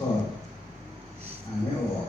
ก็อ่านไม่ออก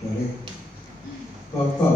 ตัวเล็กก็ก็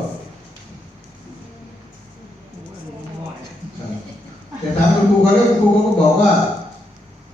แต่ถามคุณครูเขาแล้วคุณครูเขาก็บอกว่า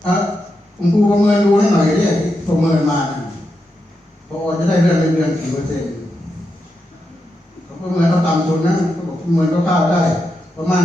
อะคุณครูประเมินดูให้หน่อยเรียประเมินมานะพอจะได้เลื่อนเป็นเดือนกี่เปอร์เซ็นต์เขาประเมินเขาต่ำสุดนะเขาบอกประเมินคร่าวได้ ประมาณ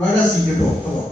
ร้อยละสี่จุดหกเขาบอก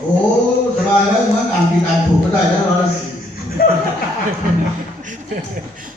โอ้สบายแล้วมันอ่านผิดอ่านถูกก็ได้แล้วร้อยละสี่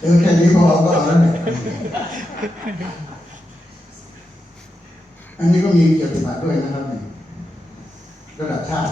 เออแค่นี้พอก็เอาแล้วเนี่ยอันนี้ก็มีเกียรติบัตรด้วยนะครับนี่ระดับชาติ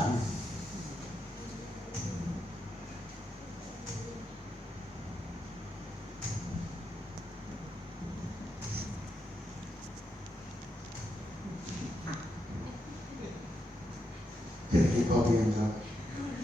นะเศร